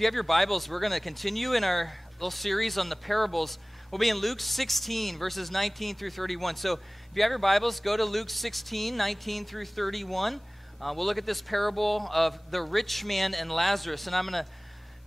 if you have your Bibles, we're going to continue in our little series on the parables. We'll be in Luke 16, verses 19 through 31. So if you have your Bibles, go to Luke 16, 19 through 31. Uh, we'll look at this parable of the rich man and Lazarus. And I'm going to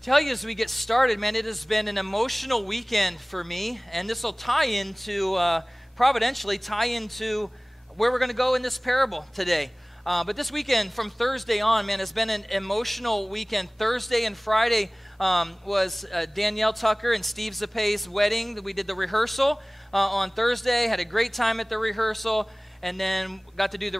tell you as we get started, man, it has been an emotional weekend for me. And this will tie into, uh, providentially, tie into where we're going to go in this parable today. Uh, but this weekend, from Thursday on, man, it's been an emotional weekend. Thursday and Friday um, was uh, Danielle Tucker and Steve Zapay's wedding. We did the rehearsal uh, on Thursday, had a great time at the rehearsal, and then got to do the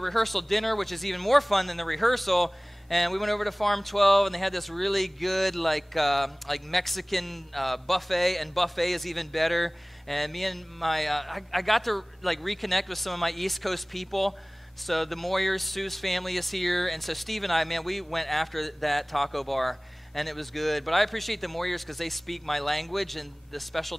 rehearsal dinner, which is even more fun than the rehearsal. And we went over to Farm 12, and they had this really good, like, uh, like Mexican uh, buffet, and buffet is even better. And me and my, uh, I, I got to like reconnect with some of my East Coast people. So the Moyers, Sue's family is here. And so Steve and I, man, we went after that taco bar and it was good. But I appreciate the Moyers because they speak my language and the special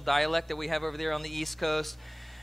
dialect that we have over there on the East Coast.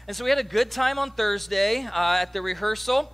And so we had a good time on Thursday uh, at the rehearsal.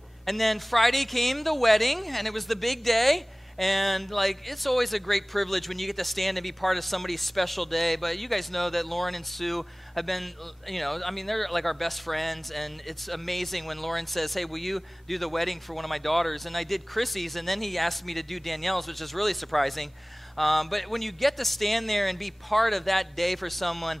And then Friday came the wedding, and it was the big day. And like, it's always a great privilege when you get to stand and be part of somebody's special day. But you guys know that Lauren and Sue have been, you know, I mean, they're like our best friends, and it's amazing when Lauren says, Hey, will you do the wedding for one of my daughters? And I did Chrissy's, and then he asked me to do Danielle's, which is really surprising. Um, but when you get to stand there and be part of that day for someone,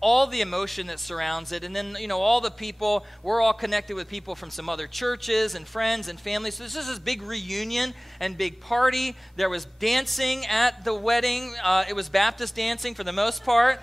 all the emotion that surrounds it. And then, you know, all the people, we're all connected with people from some other churches and friends and families. So this is this big reunion and big party. There was dancing at the wedding. Uh, it was Baptist dancing for the most part.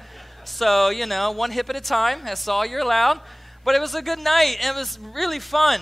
So, you know, one hip at a time. That's all you're allowed. But it was a good night, and it was really fun.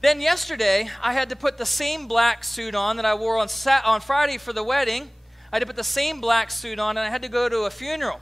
Then yesterday, I had to put the same black suit on that I wore on, Sat- on Friday for the wedding. I had to put the same black suit on, and I had to go to a funeral.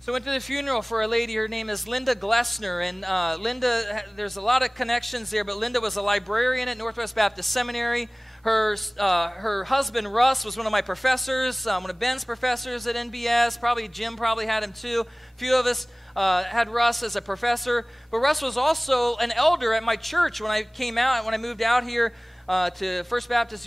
So I went to the funeral for a lady. Her name is Linda Glessner. And uh, Linda, there's a lot of connections there, but Linda was a librarian at Northwest Baptist Seminary. Her, uh, her husband, Russ, was one of my professors, um, one of Ben's professors at NBS. Probably Jim probably had him too. A few of us uh, had Russ as a professor. But Russ was also an elder at my church when I came out, when I moved out here uh, to First Baptist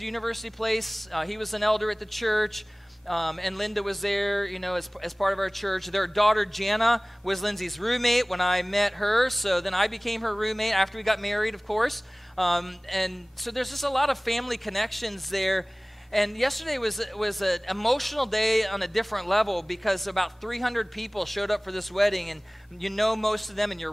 University Place. Uh, he was an elder at the church. Um, and Linda was there, you know, as, as part of our church. Their daughter Jana was Lindsay's roommate when I met her. So then I became her roommate after we got married, of course. Um, and so there's just a lot of family connections there. And yesterday was, was an emotional day on a different level because about 300 people showed up for this wedding. And you know most of them, and you're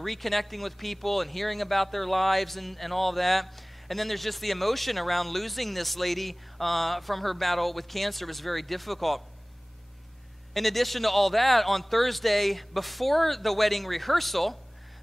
reconnecting with people and hearing about their lives and, and all that. And then there's just the emotion around losing this lady uh, from her battle with cancer was very difficult. In addition to all that, on Thursday, before the wedding rehearsal,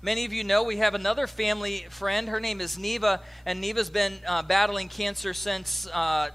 Many of you know we have another family friend. Her name is Neva, and Neva's been uh, battling cancer since uh,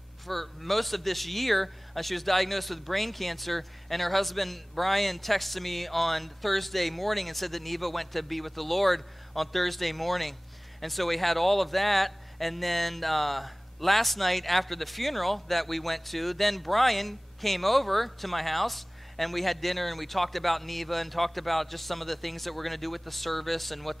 for most of this year. Uh, she was diagnosed with brain cancer, and her husband Brian texted me on Thursday morning and said that Neva went to be with the Lord on Thursday morning. And so we had all of that, and then uh, last night after the funeral that we went to, then Brian came over to my house and we had dinner and we talked about Neva and talked about just some of the things that we're going to do with the service and what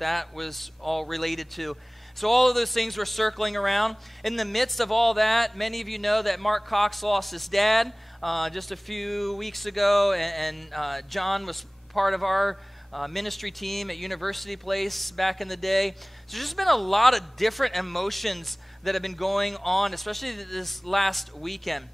that was all related to. So all of those things were circling around. In the midst of all that, many of you know that Mark Cox lost his dad uh, just a few weeks ago, and, and uh, John was part of our uh, ministry team at University Place back in the day. So there's just been a lot of different emotions that have been going on, especially this last weekend.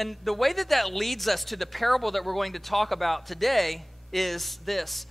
And the way that that leads us to the parable that we're going to talk about today is this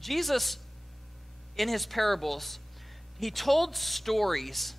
Jesus, in his parables, he told stories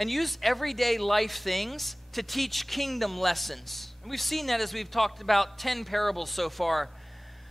and used everyday life things to teach kingdom lessons. And we've seen that as we've talked about 10 parables so far.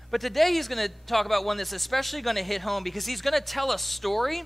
But today he's going to talk about one that's especially going to hit home because he's going to tell a story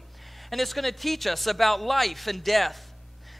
and it's going to teach us about life and death.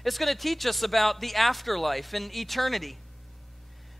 It's going to teach us about the afterlife and eternity.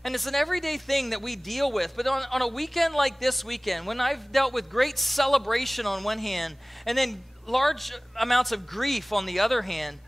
And it's an everyday thing that we deal with. But on, on a weekend like this weekend, when I've dealt with great celebration on one hand and then large amounts of grief on the other hand,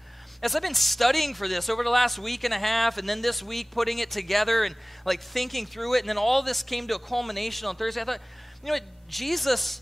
as I've been studying for this over the last week and a half, and then this week putting it together and like thinking through it, and then all this came to a culmination on Thursday, I thought, you know what? Jesus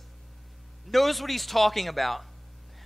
knows what he's talking about.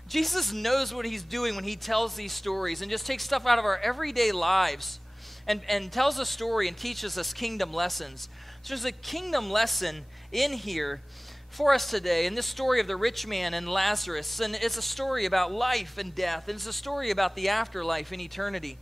Jesus knows what he's doing when he tells these stories and just takes stuff out of our everyday lives and, and tells a story and teaches us kingdom lessons. So there's a kingdom lesson in here for us today in this story of the rich man and Lazarus. And it's a story about life and death, and it's a story about the afterlife in eternity.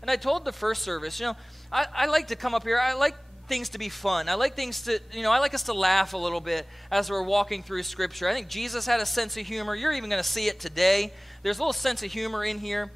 And I told the first service, you know, I, I like to come up here. I like things to be fun. I like things to, you know, I like us to laugh a little bit as we're walking through Scripture. I think Jesus had a sense of humor. You're even going to see it today. There's a little sense of humor in here.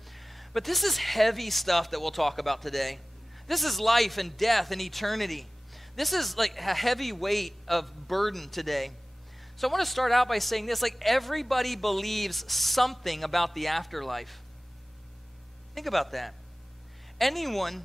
But this is heavy stuff that we'll talk about today. This is life and death and eternity. This is like a heavy weight of burden today. So I want to start out by saying this like everybody believes something about the afterlife. Think about that. Anyone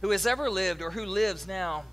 who has ever lived or who lives now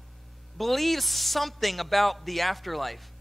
believes something about the afterlife.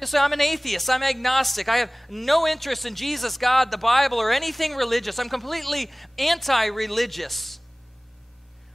You say, I'm an atheist. I'm agnostic. I have no interest in Jesus, God, the Bible, or anything religious. I'm completely anti religious.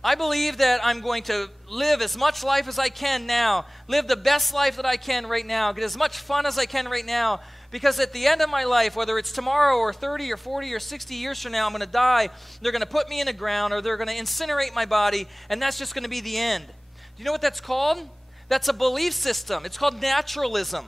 I believe that I'm going to live as much life as I can now, live the best life that I can right now, get as much fun as I can right now, because at the end of my life, whether it's tomorrow or 30 or 40 or 60 years from now, I'm going to die. They're going to put me in the ground or they're going to incinerate my body, and that's just going to be the end. Do you know what that's called? That's a belief system. It's called naturalism.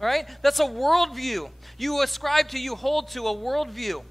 All right? That's a worldview. You ascribe to, you hold to a worldview.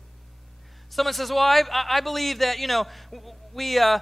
Someone says, Well, I, I believe that, you know, we, uh,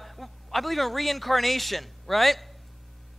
I believe in reincarnation, right?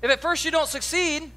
If at first you don't succeed,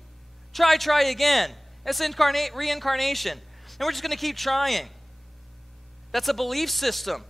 try, try again. That's incarnate, reincarnation. And we're just going to keep trying. That's a belief system.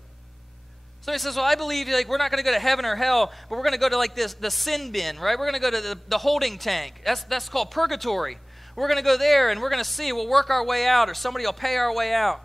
Somebody says, Well, I believe like we're not going to go to heaven or hell, but we're going to go to like this the sin bin, right? We're going to go to the, the holding tank. That's, that's called purgatory. We're going to go there and we're going to see, we'll work our way out, or somebody will pay our way out.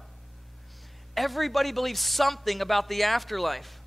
Everybody believes something about the afterlife.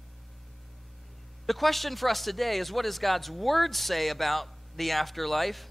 The question for us today is what does God's Word say about the afterlife?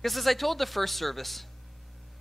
Because as I told the first service,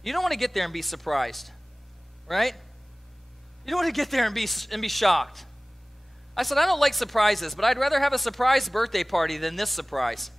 you don't want to get there and be surprised, right? You don't want to get there and be, and be shocked. I said, I don't like surprises, but I'd rather have a surprise birthday party than this surprise.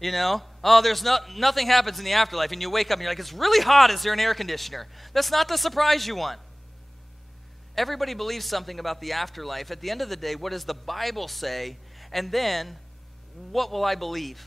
You know, oh, there's no, nothing happens in the afterlife, and you wake up and you're like, it's really hot. Is there an air conditioner? That's not the surprise you want. Everybody believes something about the afterlife. At the end of the day, what does the Bible say? And then, what will I believe?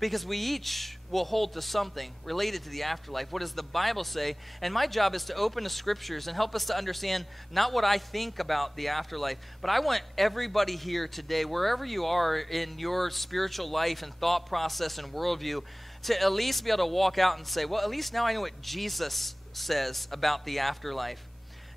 Because we each will hold to something related to the afterlife. What does the Bible say? And my job is to open the scriptures and help us to understand not what I think about the afterlife, but I want everybody here today, wherever you are in your spiritual life and thought process and worldview, to at least be able to walk out and say, well, at least now I know what Jesus says about the afterlife.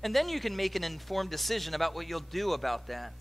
And then you can make an informed decision about what you'll do about that.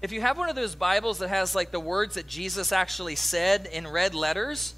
If you have one of those Bibles that has like the words that Jesus actually said in red letters,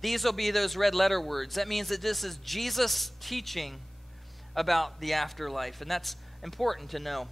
these will be those red letter words. That means that this is Jesus teaching about the afterlife, and that's important to know.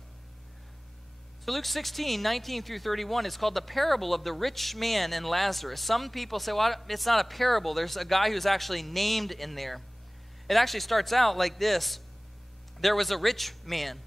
So, Luke 16, 19 through 31 is called the parable of the rich man and Lazarus. Some people say, well, it's not a parable. There's a guy who's actually named in there. It actually starts out like this There was a rich man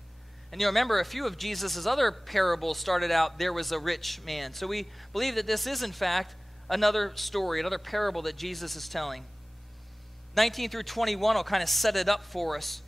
and you remember a few of Jesus' other parables started out, there was a rich man. So we believe that this is, in fact, another story, another parable that Jesus is telling. 19 through 21 will kind of set it up for us.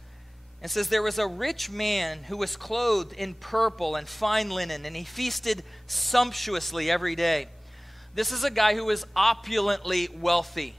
It says, There was a rich man who was clothed in purple and fine linen, and he feasted sumptuously every day. This is a guy who was opulently wealthy.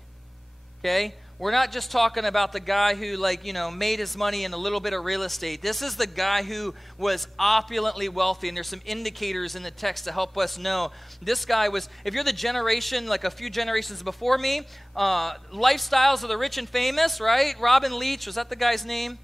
Okay? We're not just talking about the guy who, like, you know, made his money in a little bit of real estate. This is the guy who was opulently wealthy, and there's some indicators in the text to help us know. This guy was, if you're the generation, like a few generations before me, uh, lifestyles of the rich and famous, right? Robin Leach, was that the guy's name?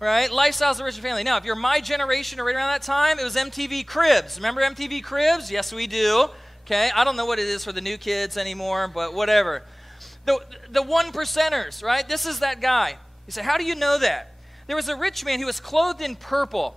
Right? Lifestyles of the rich and family. Now, if you're my generation or right around that time, it was MTV Cribs. Remember MTV Cribs? Yes, we do. Okay, I don't know what it is for the new kids anymore, but whatever the, the one percenters, right? This is that guy. You say, How do you know that? There was a rich man who was clothed in purple.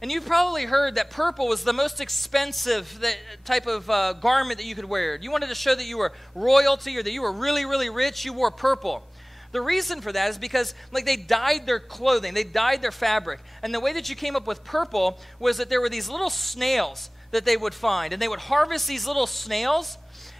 And you've probably heard that purple was the most expensive type of uh, garment that you could wear. You wanted to show that you were royalty or that you were really, really rich, you wore purple. The reason for that is because like they dyed their clothing, they dyed their fabric. And the way that you came up with purple was that there were these little snails that they would find. And they would harvest these little snails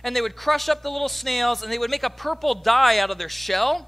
and they would crush up the little snails and they would make a purple dye out of their shell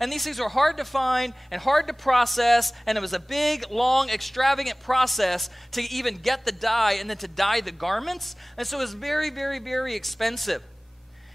And these things were hard to find and hard to process, and it was a big, long, extravagant process to even get the dye and then to dye the garments. And so it was very, very, very expensive.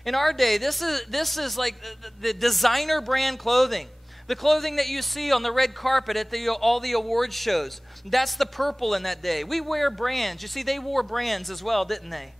In our day, this is, this is like the, designer brand clothing. The clothing that you see on the red carpet at the, all the award shows. That's the purple in that day. We wear brands. You see, they wore brands as well, didn't they?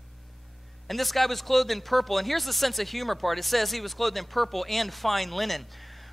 And this guy was clothed in purple. And here's the sense of humor part it says he was clothed in purple and fine linen.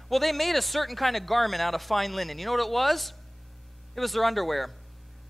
Well, they made a certain kind of garment out of fine linen. You know what it was? It was their underwear.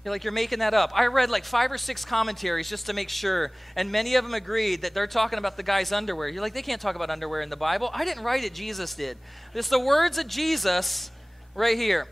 You're like, you're making that up. I read like five or six commentaries just to make sure, and many of them agreed that they're talking about the guy's underwear. You're like, they can't talk about underwear in the Bible. I didn't write it, Jesus did. It's the words of Jesus right here.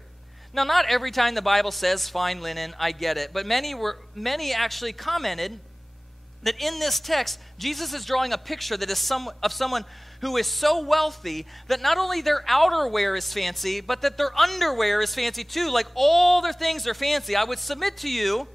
Now, not every time the Bible says fine linen, I get it, but many were many actually commented that in this text, Jesus is drawing a picture that is some, of someone who is so wealthy that not only their outerwear is fancy, but that their underwear is fancy too. Like all their things are fancy. I would submit to you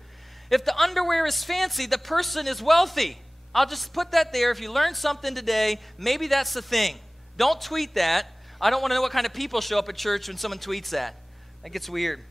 if the underwear is fancy, the person is wealthy. I'll just put that there. If you learned something today, maybe that's the thing. Don't tweet that. I don't want to know what kind of people show up at church when someone tweets that. That gets weird.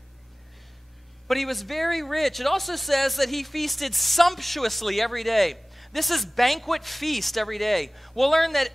But he was very rich. It also says that he feasted sumptuously every day. This is banquet feast every day. We'll learn that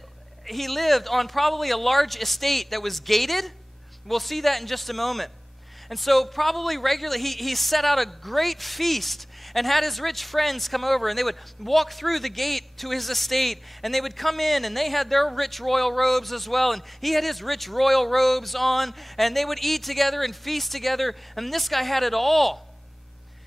he lived on probably a large estate that was gated. We'll see that in just a moment. And so, probably regularly, he, he set out a great feast and had his rich friends come over and they would walk through the gate to his estate and they would come in and they had their rich royal robes as well and he had his rich royal robes on and they would eat together and feast together and this guy had it all.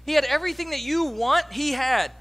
He had everything that you want he had.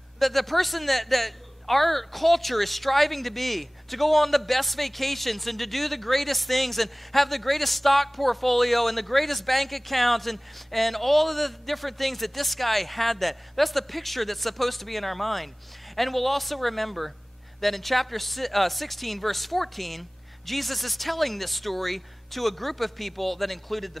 The, the person that, that our culture is striving to be to go on the best vacations and to do the greatest things and have the greatest stock portfolio and the greatest bank accounts and, and all of the different things that this guy had that. That's the picture that's supposed to be in our mind. And we'll also remember that in chapter uh, 16, verse 14, Jesus is telling this story to a group of people that included the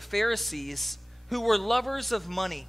Pharisees who were lovers of money.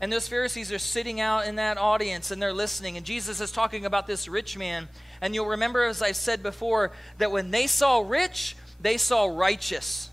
And those Pharisees are sitting out in that audience and they're listening. And Jesus is talking about this rich man. And you'll remember, as I said before, that when they saw rich, they saw righteous.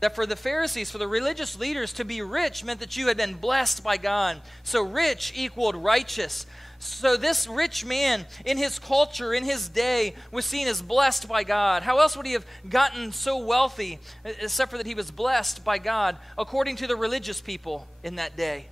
That for the Pharisees, for the religious leaders, to be rich meant that you had been blessed by God. So rich equaled righteous. So, this rich man in his culture, in his day, was seen as blessed by God. How else would he have gotten so wealthy, except for that he was blessed by God, according to the religious people in that day?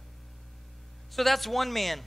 So, that's one man.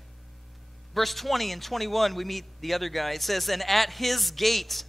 Verse 20 and 21, we meet the other guy. It says, And at his gate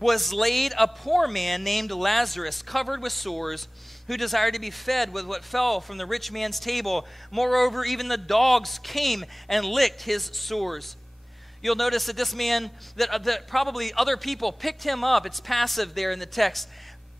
was laid a poor man named Lazarus, covered with sores who desired to be fed with what fell from the rich man's table. Moreover, even the dogs came and licked his sores. You'll notice that this man, that, uh, that probably other people picked him up, it's passive there in the text,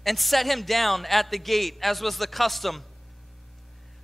and set him down at the gate, as was the custom.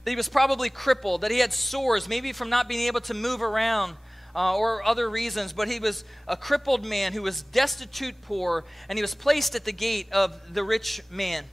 That he was probably crippled, that he had sores, maybe from not being able to move around. Uh, or other reasons, but he was a crippled man who was destitute poor, and he was placed at the gate of the rich man.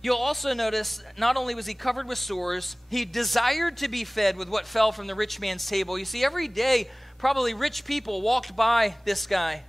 You'll also notice not only was he covered with sores, he desired to be fed with what fell from the rich man's table. You see, every day, probably rich people walked by this guy.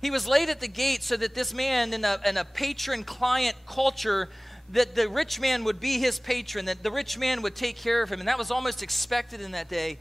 He was laid at the gate so that this man, in a, in a patron client culture, that the rich man would be his patron, that the rich man would take care of him. And that was almost expected in that day.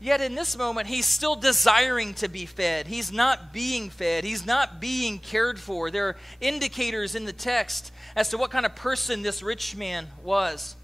Yet in this moment, he's still desiring to be fed. He's not being fed. He's not being cared for. There are indicators in the text as to what kind of person this rich man was.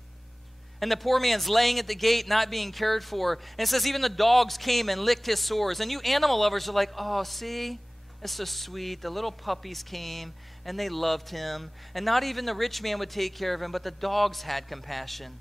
And the poor man's laying at the gate, not being cared for. And it says, even the dogs came and licked his sores. And you animal lovers are like, oh, see? It's so sweet. The little puppies came and they loved him. And not even the rich man would take care of him, but the dogs had compassion.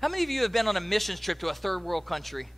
How many of you have been on a missions trip to a third world country?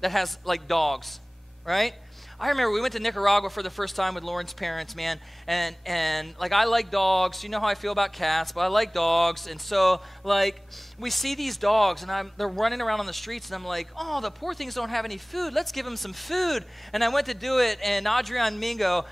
that has like dogs, right? I remember we went to Nicaragua for the first time with Lauren's parents, man, and and like I like dogs. You know how I feel about cats, but I like dogs, and so like we see these dogs, and I'm they're running around on the streets, and I'm like, oh, the poor things don't have any food. Let's give them some food. And I went to do it, and Adrian Mingo,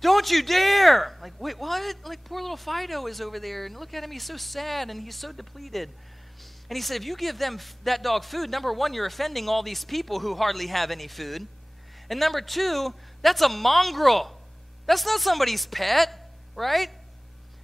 don't you dare! Like wait, what? Like poor little Fido is over there, and look at him, he's so sad, and he's so depleted. And he said, if you give them that dog food, number one, you're offending all these people who hardly have any food. And number two, that's a mongrel. That's not somebody's pet, right?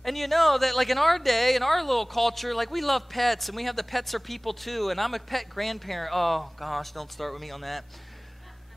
And you know that, like in our day, in our little culture, like we love pets and we have the pets are people too. And I'm a pet grandparent. Oh, gosh, don't start with me on that.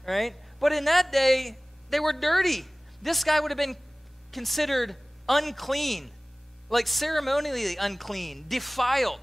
Right? But in that day, they were dirty. This guy would have been considered unclean, like ceremonially unclean, defiled.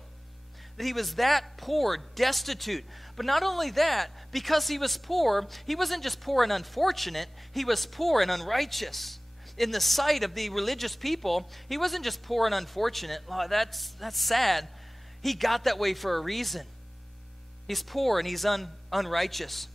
That he was that poor, destitute. But not only that, because he was poor, he wasn't just poor and unfortunate, he was poor and unrighteous in the sight of the religious people, he wasn't just poor and unfortunate. Oh, that's, that's sad. He got that way for a reason. He's poor and he's un, unrighteous.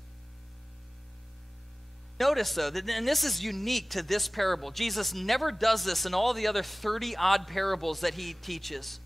Notice, though, that, and this is unique to this parable. Jesus never does this in all the other 30 odd parables that he teaches.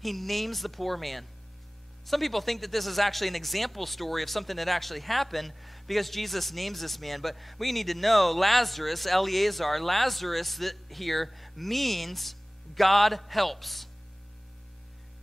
He names the poor man. Some people think that this is actually an example story of something that actually happened, because Jesus names this man. But we need to know Lazarus, Eleazar, Lazarus here means God helps.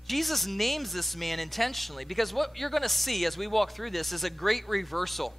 Jesus names this man intentionally because what you're going to see as we walk through this is a great reversal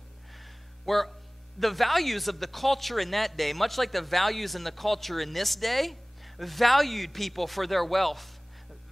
where the values of the culture in that day, much like the values in the culture in this day, valued people for their wealth,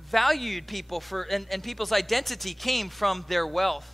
valued people for, and, and people's identity came from their wealth.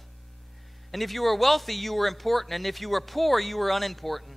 And if you were wealthy, you were important. And if you were poor, you were unimportant.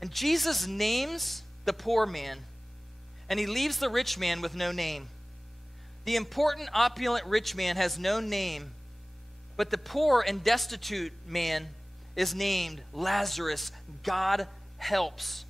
And Jesus names the poor man, and he leaves the rich man with no name. The important, opulent rich man has no name, but the poor and destitute man is named Lazarus. God helps.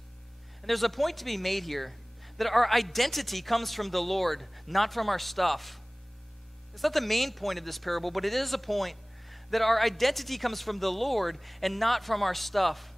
And there's a point to be made here that our identity comes from the Lord, not from our stuff. It's not the main point of this parable, but it is a point that our identity comes from the Lord and not from our stuff.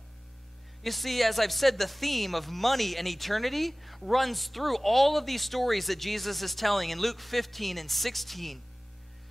You see, as I've said, the theme of money and eternity runs through all of these stories that Jesus is telling in Luke 15 and 16.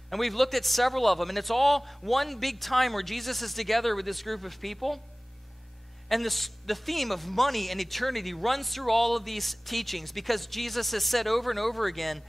And we've looked at several of them, and it's all one big time where Jesus is together with this group of people. And this, the theme of money and eternity runs through all of these teachings because Jesus has said over and over again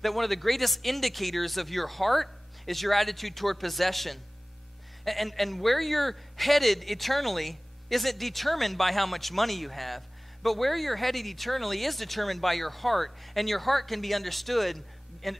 that one of the greatest indicators of your heart is your attitude toward possession. And, and where you're headed eternally isn't determined by how much money you have, but where you're headed eternally is determined by your heart, and your heart can be understood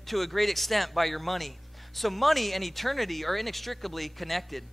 to a great extent by your money. So, money and eternity are inextricably connected.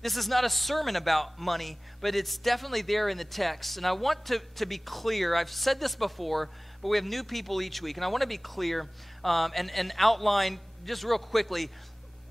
This is not a sermon about money, but it's definitely there in the text. And I want to, to be clear. I've said this before, but we have new people each week. And I want to be clear um, and, and outline just real quickly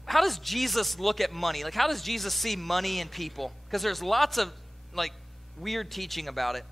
how does Jesus look at money? Like, how does Jesus see money and people? Because there's lots of, like, weird teaching about it.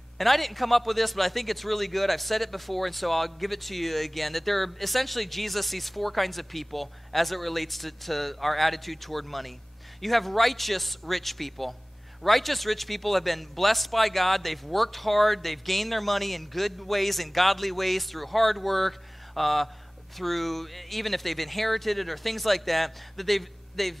And I didn't come up with this, but I think it's really good. I've said it before, and so I'll give it to you again. That there are essentially Jesus sees four kinds of people as it relates to, to our attitude toward money. You have righteous rich people. Righteous rich people have been blessed by God. They've worked hard. They've gained their money in good ways, in godly ways, through hard work, uh, through even if they've inherited it or things like that, that they've, they've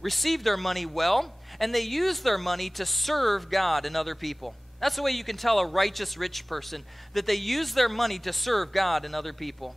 received their money well and they use their money to serve God and other people. That's the way you can tell a righteous rich person that they use their money to serve God and other people.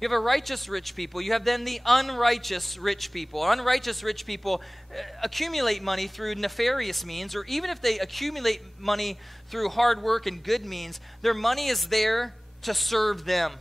You have a righteous rich people. You have then the unrighteous rich people. Unrighteous rich people uh, accumulate money through nefarious means, or even if they accumulate money through hard work and good means, their money is there to serve them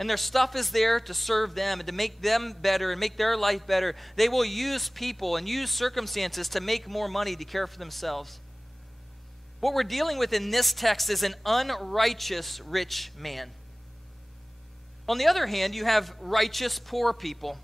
and their stuff is there to serve them and to make them better and make their life better. They will use people and use circumstances to make more money to care for themselves. What we're dealing with in this text is an unrighteous rich man. On the other hand, you have righteous poor people.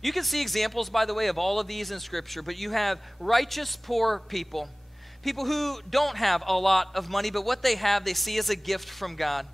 You can see examples, by the way, of all of these in Scripture, but you have righteous poor people. People who don't have a lot of money, but what they have, they see as a gift from God.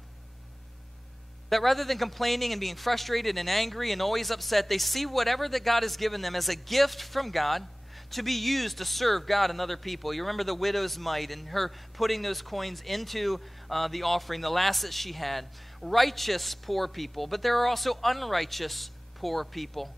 That rather than complaining and being frustrated and angry and always upset, they see whatever that God has given them as a gift from God to be used to serve God and other people. You remember the widow's mite and her putting those coins into uh, the offering, the last that she had. Righteous poor people, but there are also unrighteous poor people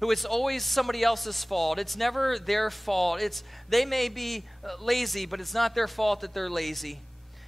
who it's always somebody else's fault. It's never their fault. It's they may be uh, lazy, but it's not their fault that they're lazy.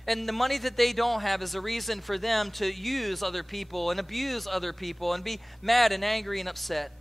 And the money that they don't have is a reason for them to use other people and abuse other people and be mad and angry and upset.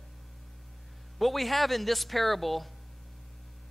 What we have in this parable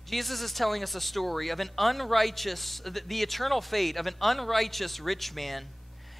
Jesus is telling us a story of an unrighteous, the, the eternal fate of an unrighteous rich man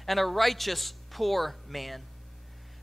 and a righteous poor man.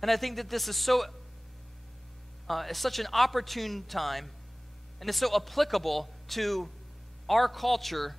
And I think that this is so, uh, such an opportune time, and it's so applicable to our culture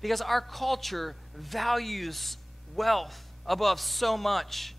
because our culture values wealth above so much.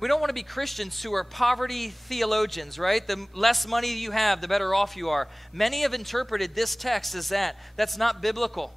We don't want to be Christians who are poverty theologians, right? The less money you have, the better off you are. Many have interpreted this text as that. That's not biblical.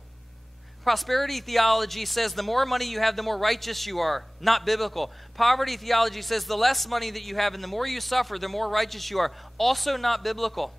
Prosperity theology says the more money you have, the more righteous you are. Not biblical. Poverty theology says the less money that you have and the more you suffer, the more righteous you are. Also not biblical.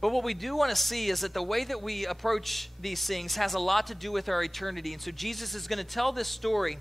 But what we do want to see is that the way that we approach these things has a lot to do with our eternity. And so Jesus is going to tell this story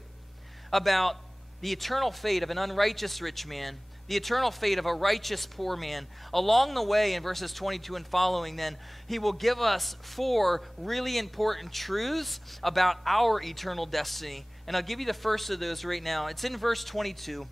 about the eternal fate of an unrighteous rich man, the eternal fate of a righteous poor man. Along the way, in verses 22 and following, then, he will give us four really important truths about our eternal destiny. And I'll give you the first of those right now. It's in verse 22.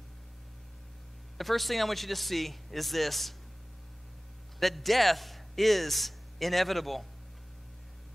The first thing I want you to see is this that death is inevitable.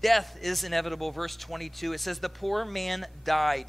Death is inevitable. Verse 22, it says, The poor man died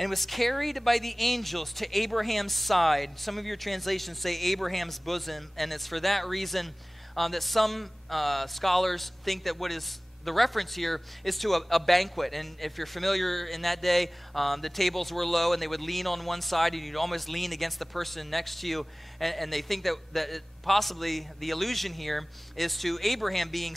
and was carried by the angels to Abraham's side. Some of your translations say Abraham's bosom, and it's for that reason um, that some uh, scholars think that what is the reference here is to a, a, banquet. And if you're familiar in that day, um, the tables were low and they would lean on one side and you'd almost lean against the person next to you. And, and they think that, that it, possibly the allusion here is to Abraham being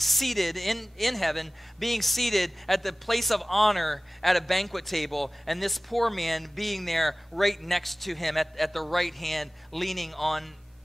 seated in, in heaven, being seated at the place of honor at a banquet table, and this poor man being there right next to him at, at the right hand, leaning on,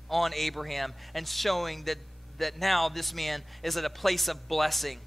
on Abraham and showing that, that now this man is at a place of blessing.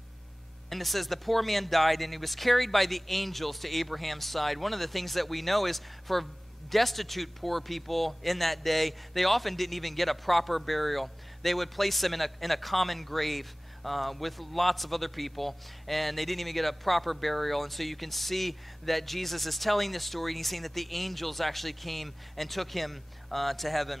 And it says, The poor man died, and he was carried by the angels to Abraham's side. One of the things that we know is for destitute poor people in that day, they often didn't even get a proper burial. They would place them in a, in a common grave. Uh, with lots of other people, and they didn't even get a proper burial. And so you can see that Jesus is telling this story, and he's saying that the angels actually came and took him uh, to heaven.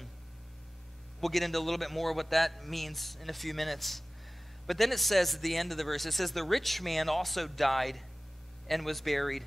We'll get into a little bit more of what that means in a few minutes. But then it says at the end of the verse, it says, The rich man also died and was buried.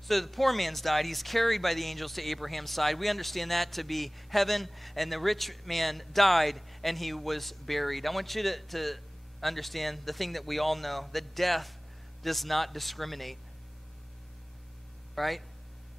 So the poor man's died. He's carried by the angels to Abraham's side. We understand that to be heaven. And the rich man died and he was buried. I want you to, to understand the thing that we all know that death does not discriminate. Right?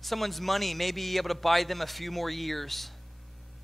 Someone's money may be able to buy them a few more years,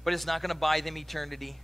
but it's not going to buy them eternity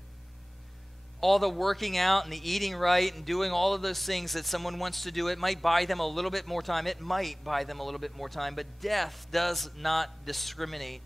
all the working out and the eating right and doing all of those things that someone wants to do, it might buy them a little bit more time. It might buy them a little bit more time, but death does not discriminate.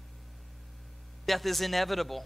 Death is inevitable.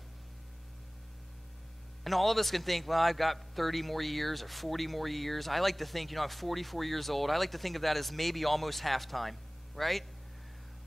And all of us can think, well, I've got 30 more years or 40 more years. I like to think, you know, I'm 44 years old. I like to think of that as maybe almost halftime, right?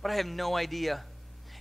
But I have no idea.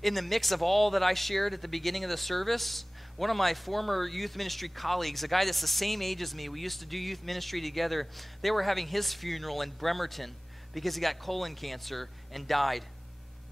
In the mix of all that I shared at the beginning of the service, one of my former youth ministry colleagues, a guy that's the same age as me, we used to do youth ministry together, they were having his funeral in Bremerton because he got colon cancer and died.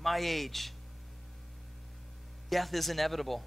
My age. Death is inevitable.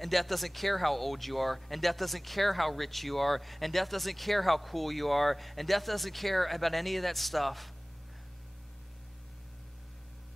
And death doesn't care how old you are, and death doesn't care how rich you are, and death doesn't care how cool you are, and death doesn't care about any of that stuff.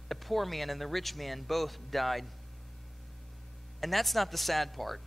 The poor man and the rich man both died. And that's not the sad part.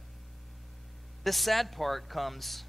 The sad part comes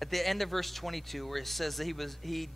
at the end of verse 22 where it says that he was he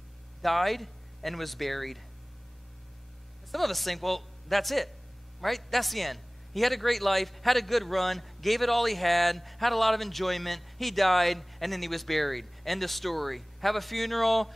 died and was buried. Some of us think, well, that's it. Right? That's the end. He had a great life, had a good run, gave it all he had, had a lot of enjoyment. He died, and then he was buried. End of story. Have a funeral,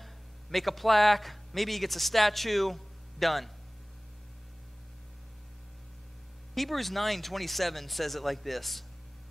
make a plaque, maybe he gets a statue, done. Hebrews 9:27 says it like this.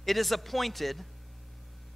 It is appointed.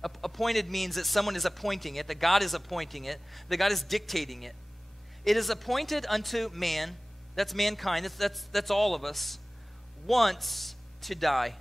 Appointed means that someone is appointing it, that God is appointing it, that God is dictating it. It is appointed unto man, that's mankind, that's, that's, that's all of us, once to die.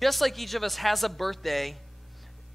Just like each of us has a birthday,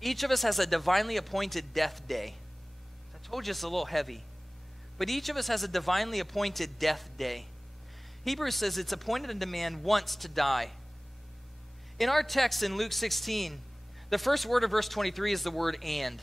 each of us has a divinely appointed death day. I told you it's a little heavy. But each of us has a divinely appointed death day. Hebrews says it's appointed unto man once to die. In our text in Luke 16, the first word of verse 23 is the word and.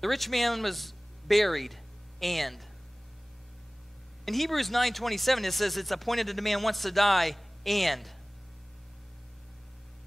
The rich man was buried and. In Hebrews 9:27 it says it's appointed that a man wants to die and.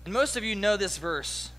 And most of you know this verse.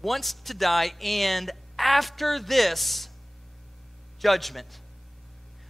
Wants to die and after this judgment.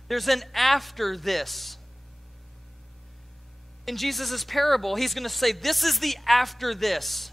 There's an after this. In Jesus' parable, he's going to say, This is the after this.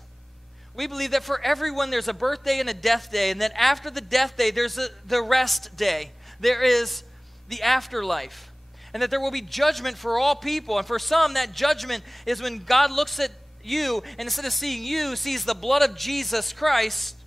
We believe that for everyone there's a birthday and a death day, and that after the death day, there's a, the rest day. There is the afterlife. And that there will be judgment for all people. And for some, that judgment is when God looks at you, and instead of seeing you, sees the blood of Jesus Christ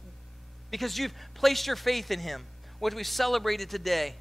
because you've placed your faith in him, what we've celebrated today.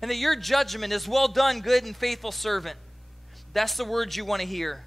And that your judgment is well done, good and faithful servant. That's the words you want to hear.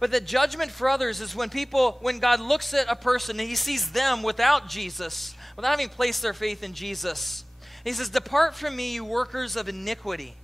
But the judgment for others is when people, when God looks at a person and he sees them without Jesus, without having placed their faith in Jesus. He says, Depart from me, you workers of iniquity.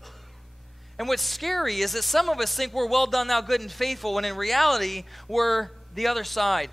And what's scary is that some of us think we're well done, now good and faithful, when in reality, we're the other side.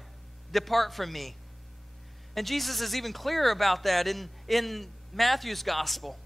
Depart from me. And Jesus is even clearer about that in, in Matthew's gospel.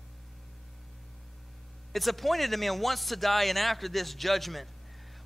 It's appointed to and wants to die, and after this judgment.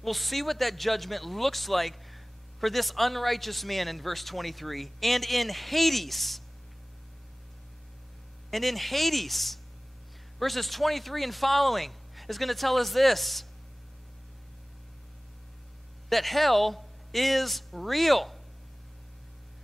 We'll see what that judgment looks like for this unrighteous man in verse 23. And in Hades, and in Hades, verses 23 and following, is going to tell us this that hell is real.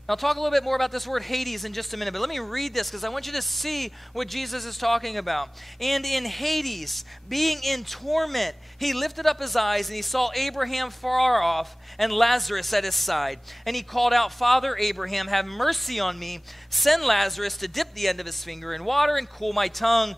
I'll talk a little bit more about this word Hades in just a minute, but let me read this because I want you to see what Jesus is talking about. And in Hades, being in torment, he lifted up his eyes and he saw Abraham far off and Lazarus at his side. And he called out, Father Abraham, have mercy on me. Send Lazarus to dip the end of his finger in water and cool my tongue,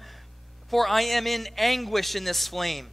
for I am in anguish in this flame.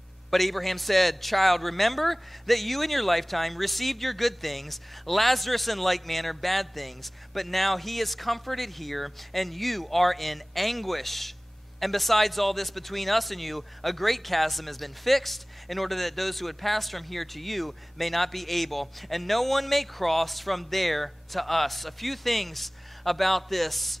But Abraham said, Child, remember that you in your lifetime received your good things, Lazarus in like manner bad things, but now he is comforted here, and you are in anguish. And besides all this, between us and you, a great chasm has been fixed, in order that those who had passed from here to you may not be able, and no one may cross from there to us. A few things about this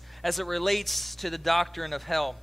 as it relates to the doctrine of hell.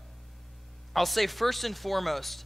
I'll say first and foremost,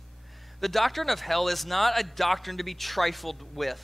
the doctrine of hell is not a doctrine to be trifled with.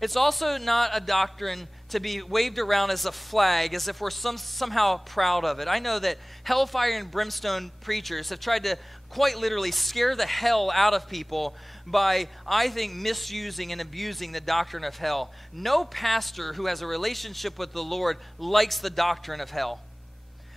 It's also not a doctrine to be waved around as a flag, as if we're some, somehow proud of it. I know that hellfire and brimstone preachers have tried to quite literally scare the hell out of people by, I think, misusing and abusing the doctrine of hell. No pastor who has a relationship with the Lord likes the doctrine of hell.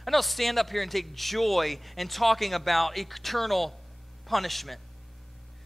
I don't stand up here and take joy in talking about eternal punishment.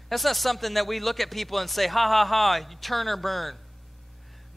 That's not something that we look at people and say, ha ha ha, you turn or burn.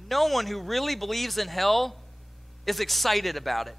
No one who really believes in hell is excited about it.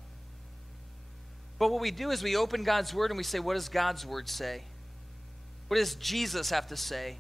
But what we do is we open God's word and we say, what does God's word say? What does Jesus have to say?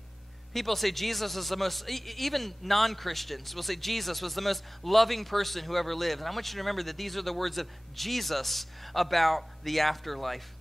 People say Jesus is the most, even non Christians will say Jesus was the most loving person who ever lived. And I want you to remember that these are the words of Jesus about the afterlife.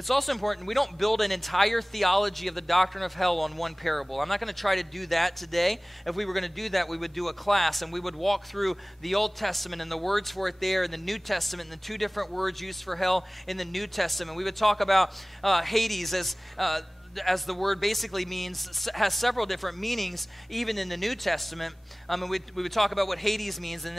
It's also important we don't build an entire theology of the doctrine of hell on one parable. I'm not going to try to do that today. If we were going to do that, we would do a class and we would walk through the Old Testament and the words for it there, and the New Testament and the two different words used for hell in the New Testament. We would talk about uh, Hades as. Uh, as the word basically means, has several different meanings, even in the New Testament. Um, and we, we would talk about what Hades means, and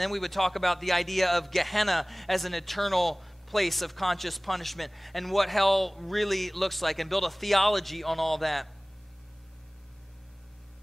then we would talk about the idea of Gehenna as an eternal place of conscious punishment and what hell really looks like and build a theology on all that.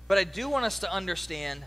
But I do want us to understand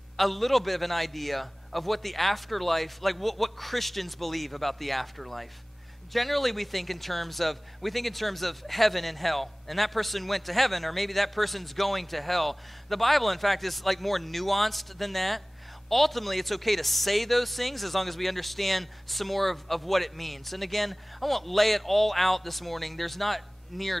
a little bit of an idea of what the afterlife, like what, what Christians believe about the afterlife. Generally, we think in terms of we think in terms of heaven and hell, and that person went to heaven, or maybe that person's going to hell. The Bible, in fact, is like more nuanced than that ultimately it's okay to say those things as long as we understand some more of, of what it means. And again, I won't lay it all out this morning. There's not near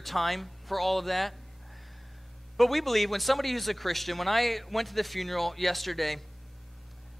time for all of that. But we believe when somebody who's a Christian, when I went to the funeral yesterday,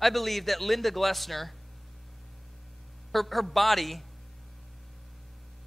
I believe that Linda Glessner, her, her body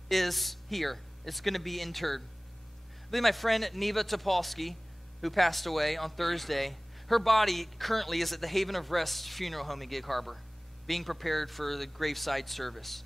is here. It's going to be interred. I believe my friend Neva Topolsky, who passed away on Thursday, her body currently is at the Haven of Rest funeral home in Gig Harbor, being prepared for the graveside service.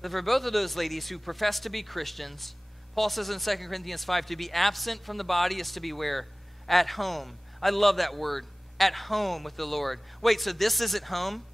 But for both of those ladies who profess to be Christians, Paul says in 2 Corinthians 5 to be absent from the body is to be where? At home. I love that word. At home with the Lord. Wait, so this isn't home?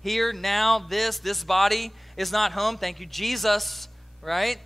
Here, now, this, this body is not home. Thank you, Jesus, right?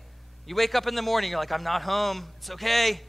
You wake up in the morning, you're like, I'm not home. It's okay.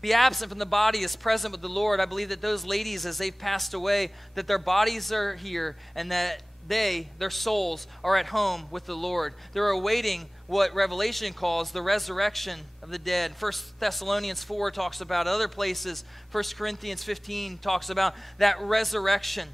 Be absent from the body is present with the Lord. I believe that those ladies, as they've passed away, that their bodies are here and that they, their souls, are at home with the Lord. They're awaiting what Revelation calls the resurrection of the dead. First Thessalonians 4 talks about other places. First Corinthians 15 talks about that resurrection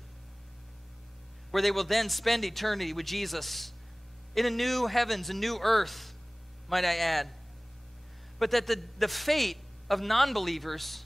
where they will then spend eternity with Jesus in a new heavens, a new earth, might I add. But that the, the fate of non believers,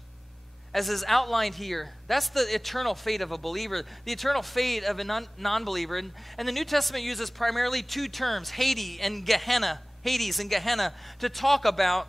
as is outlined here, that's the eternal fate of a believer, the eternal fate of a non believer. And, and the New Testament uses primarily two terms, Hades and Gehenna, Hades and Gehenna, to talk about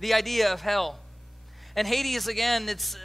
the idea of hell. And Hades, again, it's,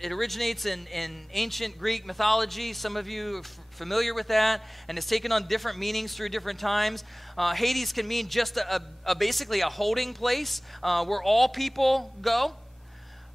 it originates in, in ancient Greek mythology. Some of you are f- familiar with that, and it's taken on different meanings through different times. Uh, Hades can mean just a, a, a basically a holding place uh, where all people go.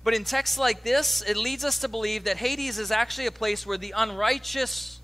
But in texts like this, it leads us to believe that Hades is actually a place where the unrighteous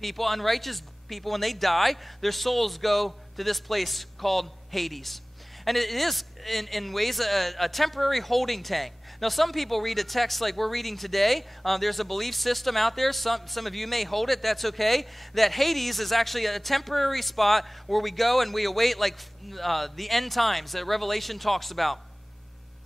people, unrighteous people, when they die, their souls go to this place called Hades. And it is, in, in ways, a, a temporary holding tank. Now, some people read a text like we're reading today. Uh, there's a belief system out there. Some, some of you may hold it. That's okay. That Hades is actually a temporary spot where we go and we await, like uh, the end times that Revelation talks about.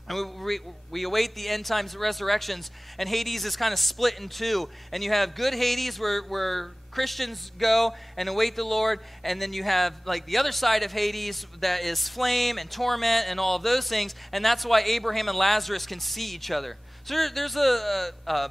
And we, we, we, await the end times resurrections, and Hades is kind of split in two. And you have good Hades, where, where Christians go and await the Lord, and then you have like the other side of Hades that is flame and torment and all of those things, and that's why Abraham and Lazarus can see each other. So there, there's a, a, a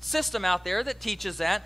system out there that teaches that.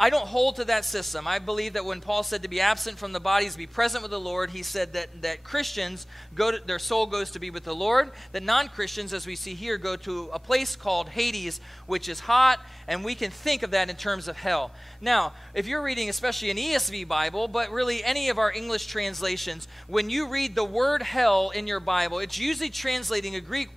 I don't hold to that system. I believe that when Paul said to be absent from the bodies, be present with the Lord, he said that, that Christians go to, their soul goes to be with the Lord. That non-Christians, as we see here, go to a place called Hades, which is hot, and we can think of that in terms of hell. Now, if you're reading especially an ESV Bible, but really any of our English translations, when you read the word hell in your Bible, it's usually translating a Greek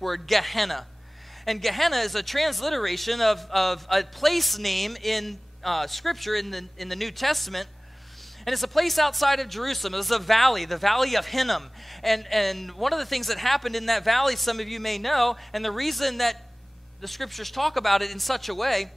word, Gehenna. And Gehenna is a transliteration of, of a place name in uh, scripture in the, in the New Testament. And it's a place outside of Jerusalem. It's a valley, the valley of Hinnom. And, and one of the things that happened in that valley, some of you may know, and the reason that the scriptures talk about it in such a way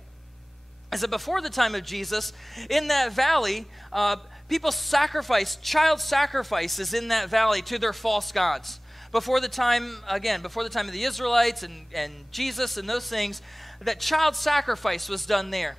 is that before the time of Jesus, in that valley, uh, people sacrificed, child sacrifices in that valley to their false gods. Before the time, again, before the time of the Israelites and, and Jesus and those things, that child sacrifice was done there.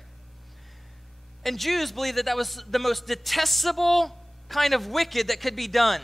And Jews believed that that was the most detestable kind of wicked that could be done.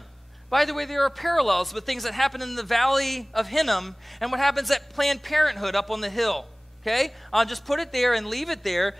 By the way, there are parallels with things that happen in the valley of Hinnom and what happens at Planned Parenthood up on the hill. Okay? I'll just put it there and leave it there.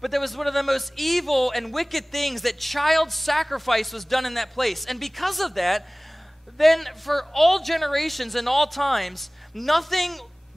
But there was one of the most evil and wicked things that child sacrifice was done in that place. And because of that, then for all generations and all times, nothing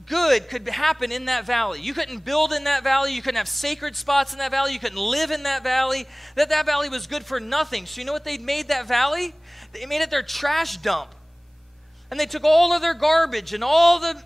good could happen in that valley. You couldn't build in that valley. You couldn't have sacred spots in that valley. You couldn't live in that valley. That that valley was good for nothing. So you know what they made that valley? They made it their trash dump. And they took all of their garbage and all the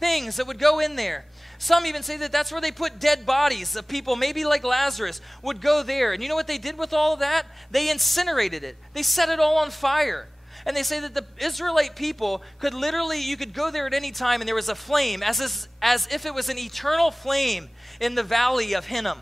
things that would go in there. Some even say that that's where they put dead bodies of people, maybe like Lazarus, would go there. And you know what they did with all of that? They incinerated it. They set it all on fire. And they say that the Israelite people could literally, you could go there at any time and there was a flame, as, as if it was an eternal flame in the valley of Hinnom.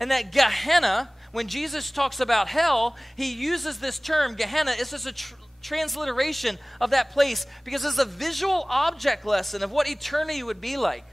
And that Gehenna, when Jesus talks about hell, he uses this term, Gehenna. It's just a tr- transliteration of that place because it's a visual object lesson of what eternity would be like.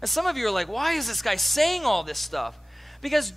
And some of you are like, why is this guy saying all this stuff? Because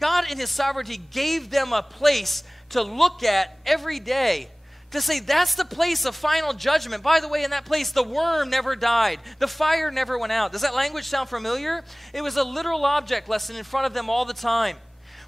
God, in His sovereignty, gave them a place to look at every day to say that's the place of final judgment. By the way, in that place, the worm never died, the fire never went out. Does that language sound familiar? It was a literal object lesson in front of them all the time.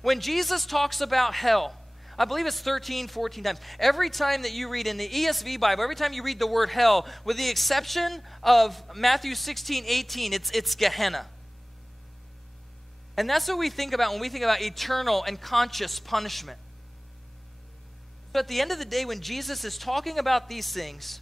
When Jesus talks about hell, I believe it's 13, 14 times. Every time that you read in the ESV Bible, every time you read the word hell, with the exception of Matthew 16, 18, it's, it's Gehenna. And that's what we think about when we think about eternal and conscious punishment. But at the end of the day, when Jesus is talking about these things,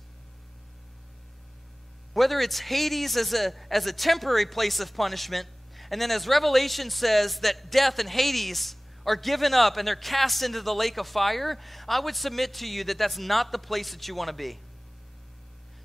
whether it's Hades as a, as a temporary place of punishment, and then as Revelation says that death and Hades are given up and they're cast into the lake of fire, I would submit to you that that's not the place that you want to be.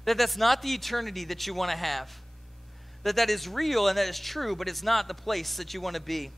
That that's not the eternity that you want to have. That that is real and that is true, but it's not the place that you want to be.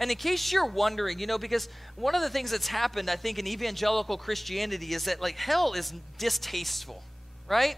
And in case you're wondering, you know, because one of the things that's happened, I think, in evangelical Christianity is that, like, hell is distasteful, right?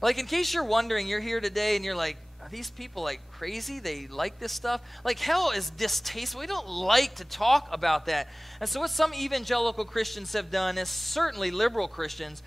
Like, in case you're wondering, you're here today and you're like, are these people like crazy? They like this stuff? Like, hell is distasteful. We don't like to talk about that. And so, what some evangelical Christians have done, is certainly liberal Christians,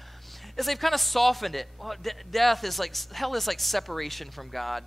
is they've kind of softened it. Well, d- death is like, hell is like separation from God,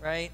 right?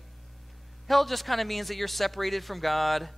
Hell just kind of means that you're separated from God.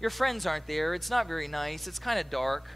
Your friends aren't there. It's not very nice. It's kind of dark.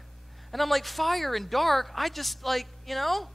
And I'm like, fire and dark, I just like, you know,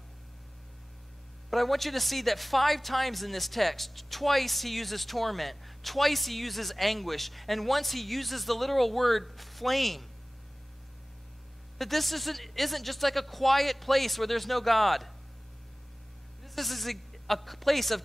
but I want you to see that five times in this text, twice he uses torment, twice he uses anguish, and once he uses the literal word flame. That this isn't, isn't just like a quiet place where there's no God. This is a, a place of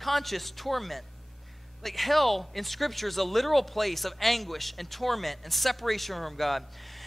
conscious torment. Like hell in Scripture is a literal place of anguish and torment and separation from God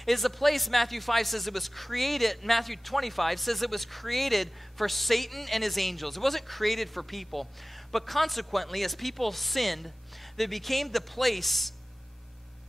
is a place Matthew 5 says it was created, Matthew 25 says it was created for Satan and his angels. It wasn't created for people. But consequently, as people sinned, they became the place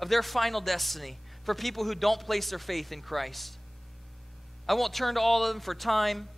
of their final destiny for people who don't place their faith in Christ. I won't turn to all of them for time.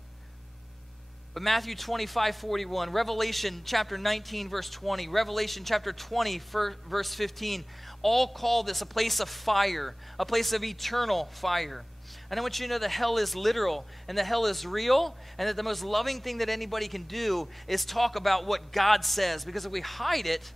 But Matthew 25, 41, Revelation chapter 19, verse 20, Revelation chapter 20, verse 15, all call this a place of fire, a place of eternal fire. And I want you to know that hell is literal and that hell is real, and that the most loving thing that anybody can do is talk about what God says. Because if we hide it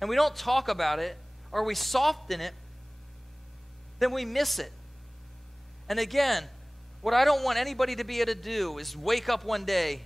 and we don't talk about it or we soften it, then we miss it. And again, what I don't want anybody to be able to do is wake up one day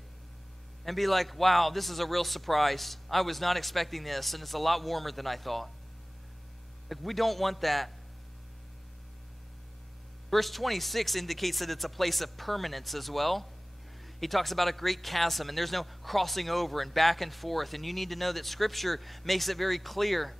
and be like, wow, this is a real surprise. I was not expecting this, and it's a lot warmer than I thought. Like, we don't want that. Verse 26 indicates that it's a place of permanence as well. He talks about a great chasm, and there's no crossing over and back and forth. And you need to know that Scripture makes it very clear.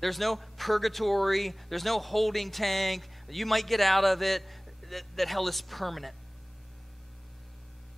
There's no purgatory, there's no holding tank. You might get out of it, that, that hell is permanent.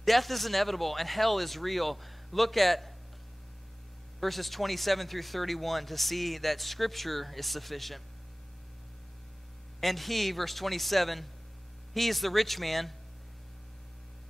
Death is inevitable, and hell is real. Look at verses 27 through 31 to see that Scripture is sufficient. And he, verse 27, he is the rich man.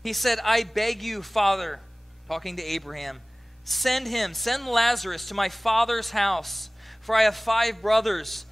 He said, I beg you, Father, talking to Abraham, send him, send Lazarus to my father's house, for I have five brothers,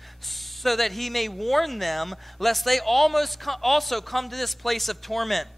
so that he may warn them, lest they almost also come to this place of torment.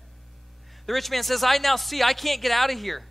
The rich man says, I now see I can't get out of here.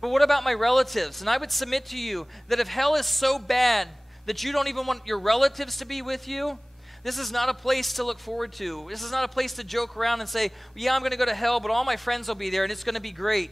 But what about my relatives? And I would submit to you that if hell is so bad that you don't even want your relatives to be with you, this is not a place to look forward to. This is not a place to joke around and say, Yeah, I'm going to go to hell, but all my friends will be there and it's going to be great.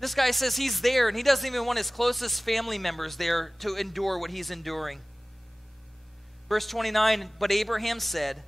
This guy says he's there and he doesn't even want his closest family members there to endure what he's enduring. Verse 29 But Abraham said,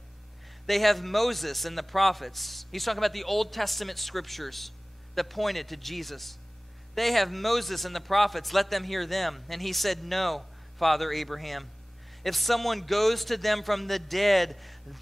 They have Moses and the prophets. He's talking about the Old Testament scriptures that pointed to Jesus. They have Moses and the prophets. Let them hear them. And he said, No, Father Abraham. If someone goes to them from the dead,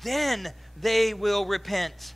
then they will repent.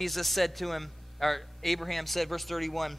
Jesus said to him, or Abraham said, verse 31,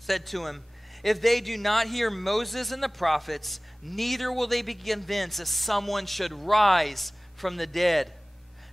said to him, If they do not hear Moses and the prophets, neither will they be convinced that someone should rise from the dead.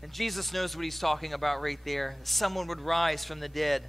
And Jesus knows what he's talking about right there. Someone would rise from the dead.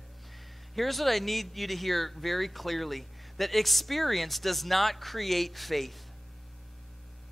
Here's what I need you to hear very clearly that experience does not create faith.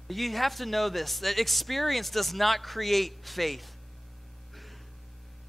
You have to know this that experience does not create faith.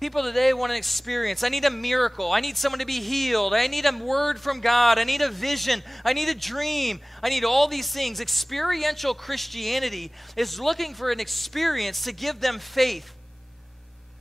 People today want an experience. I need a miracle. I need someone to be healed. I need a word from God. I need a vision. I need a dream. I need all these things. Experiential Christianity is looking for an experience to give them faith.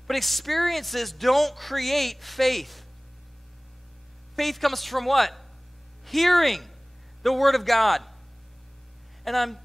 But experiences don't create faith. Faith comes from what? Hearing the Word of God. And I'm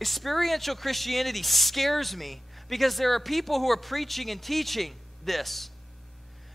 experiential Christianity scares me because there are people who are preaching and teaching this.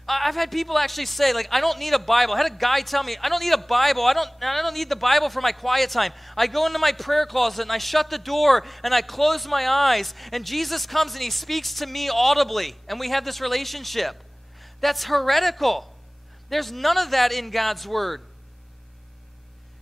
I've had people actually say, like, I don't need a Bible. I had a guy tell me, I don't need a Bible. I don't, I don't need the Bible for my quiet time. I go into my prayer closet and I shut the door and I close my eyes, and Jesus comes and he speaks to me audibly, and we have this relationship. That's heretical. There's none of that in God's Word.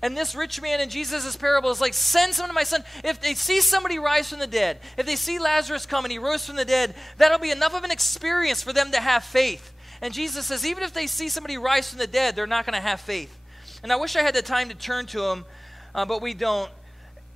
And this rich man in Jesus' parable is like, send someone to my son. If they see somebody rise from the dead, if they see Lazarus come and he rose from the dead, that'll be enough of an experience for them to have faith. And Jesus says, even if they see somebody rise from the dead, they're not going to have faith. And I wish I had the time to turn to him, uh, but we don't.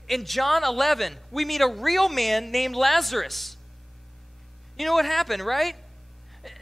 In John 11, we meet a real man named Lazarus. You know what happened, right?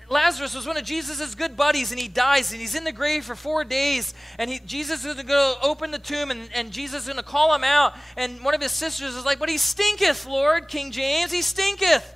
Lazarus was one of Jesus' good buddies, and he dies, and he's in the grave for four days. And he, Jesus is going to open the tomb, and, and Jesus is going to call him out. And one of his sisters is like, But he stinketh, Lord, King James, he stinketh.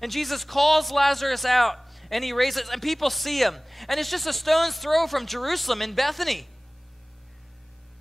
And Jesus calls Lazarus out, and he raises, and people see him. And it's just a stone's throw from Jerusalem in Bethany.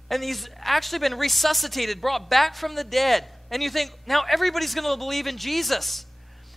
And he's actually been resuscitated, brought back from the dead. And you think, now everybody's going to believe in Jesus.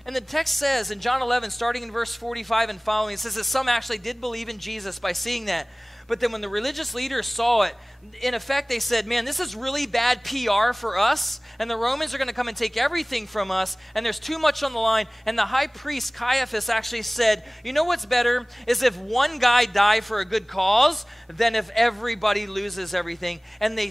And the text says in John 11, starting in verse 45 and following, it says that some actually did believe in Jesus by seeing that. But then when the religious leaders saw it, in effect, they said, Man, this is really bad PR for us, and the Romans are going to come and take everything from us, and there's too much on the line. And the high priest, Caiaphas, actually said, You know what's better? Is if one guy die for a good cause than if everybody loses everything. And they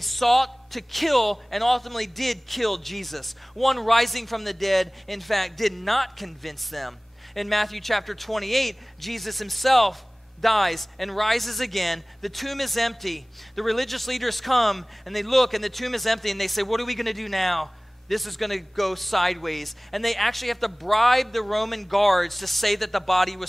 sought to kill and ultimately did kill Jesus. One rising from the dead, in fact, did not convince them. In Matthew chapter 28, Jesus himself dies and rises again. The tomb is empty. The religious leaders come and they look, and the tomb is empty, and they say, What are we going to do now? This is going to go sideways. And they actually have to bribe the Roman guards to say that the body was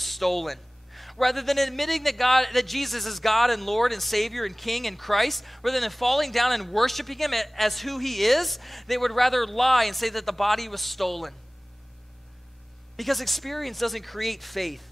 stolen. Rather than admitting that God that Jesus is God and Lord and Savior and King and Christ, rather than falling down and worshiping him as who he is, they would rather lie and say that the body was stolen. Because experience doesn't create faith.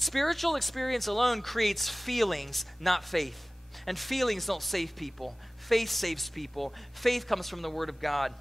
Spiritual experience alone creates feelings, not faith. And feelings don't save people. Faith saves people. Faith comes from the Word of God.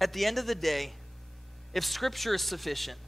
At the end of the day, if Scripture is sufficient,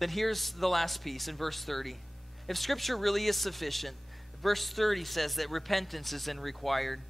then here's the last piece in verse 30. If Scripture really is sufficient, verse 30 says that repentance is then required.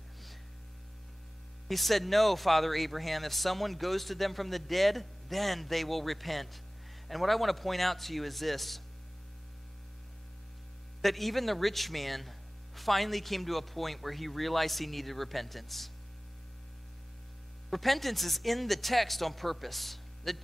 He said, No, Father Abraham, if someone goes to them from the dead, then they will repent. And what I want to point out to you is this that even the rich man finally came to a point where he realized he needed repentance. Repentance is in the text on purpose.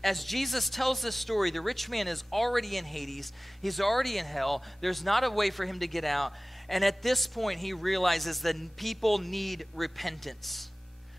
As Jesus tells this story, the rich man is already in Hades. He's already in hell. There's not a way for him to get out. And at this point, he realizes that people need repentance.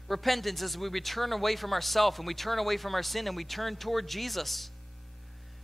Repentance is we turn away from ourselves and we turn away from our sin and we turn toward Jesus.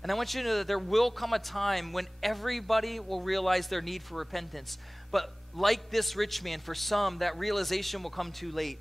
And I want you to know that there will come a time when everybody will realize their need for repentance. But like this rich man, for some, that realization will come too late.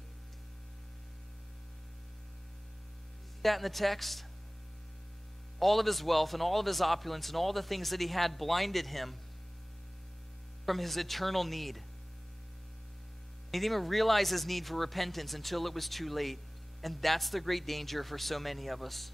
See that in the text? All of his wealth and all of his opulence and all the things that he had blinded him from his eternal need. He didn't even realize his need for repentance until it was too late. And that's the great danger for so many of us.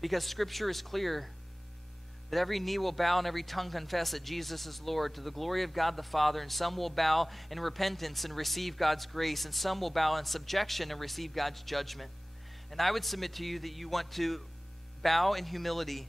Because Scripture is clear that every knee will bow and every tongue confess that Jesus is Lord to the glory of God the Father, and some will bow in repentance and receive God's grace, and some will bow in subjection and receive God's judgment. And I would submit to you that you want to bow in humility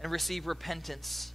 and receive repentance,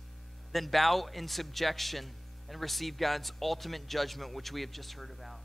then bow in subjection and receive God's ultimate judgment, which we have just heard about.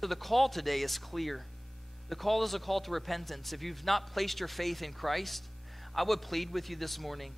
So the call today is clear. The call is a call to repentance. If you've not placed your faith in Christ, I would plead with you this morning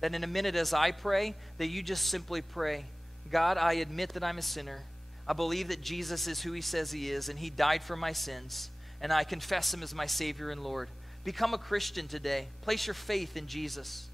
that in a minute as I pray, that you just simply pray, God, I admit that I'm a sinner. I believe that Jesus is who he says he is, and he died for my sins, and I confess him as my Savior and Lord. become a Christian today. Place your faith in Jesus.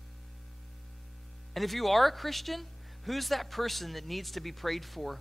And if you are a Christian, who's that person that needs to be prayed for?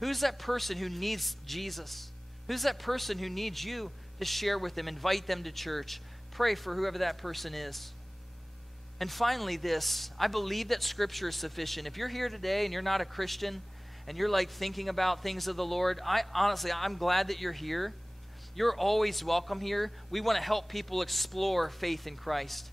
Who's that person who needs Jesus? Who's that person who needs you to share with them, invite them to church? Pray for whoever that person is. And finally, this I believe that Scripture is sufficient. If you're here today and you're not a Christian and you're like thinking about things of the Lord, I honestly, I'm glad that you're here. You're always welcome here. We want to help people explore faith in Christ.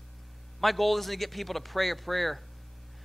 My goal isn't to get people to pray a prayer,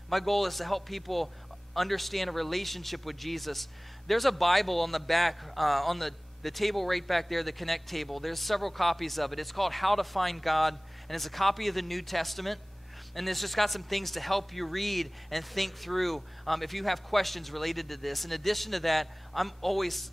my goal is to help people understand a relationship with Jesus. There's a Bible on the back, uh, on the, the table right back there, the Connect table. There's several copies of it. It's called How to Find God, and it's a copy of the New Testament. And it's just got some things to help you read and think through um, if you have questions related to this. In addition to that, I'm always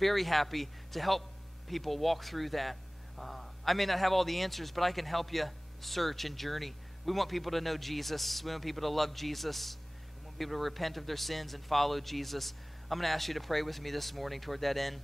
very happy to help people walk through that. Uh, I may not have all the answers, but I can help you search and journey. We want people to know Jesus. We want people to love Jesus. We want people to repent of their sins and follow Jesus. I'm going to ask you to pray with me this morning toward that end.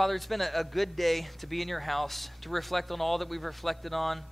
Father, it's been a, a, good day to be in your house, to reflect on all that we've reflected on.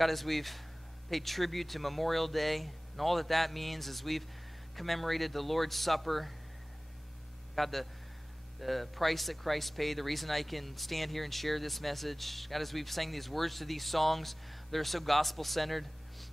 God, as we've paid tribute to Memorial Day and all that that means, as we've commemorated the Lord's Supper, God, the, the price that Christ paid, the reason I can stand here and share this message. God, as we've sang these words to these songs that are so gospel centered,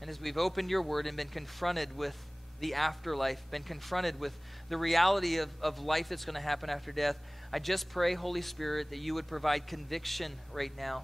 and as we've opened your word and been confronted with the afterlife, been confronted with the reality of, of life that's going to happen after death, I just pray, Holy Spirit, that you would provide conviction right now.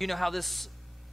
You know how this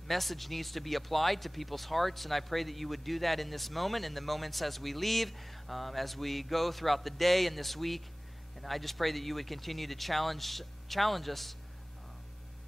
message needs to be applied to people's hearts, and I pray that you would do that in this moment, in the moments as we leave, um, as we go throughout the day and this week. And I just pray that you would continue to challenge, challenge us. Um,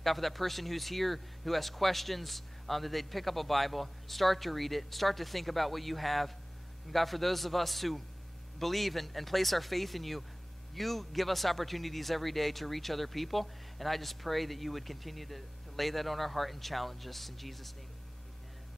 God, for that person who's here who has questions, um, that they'd pick up a Bible, start to read it, start to think about what you have. And God, for those of us who believe and, and place our faith in you, you give us opportunities every day to reach other people. And I just pray that you would continue to, to lay that on our heart and challenge us. In Jesus' name.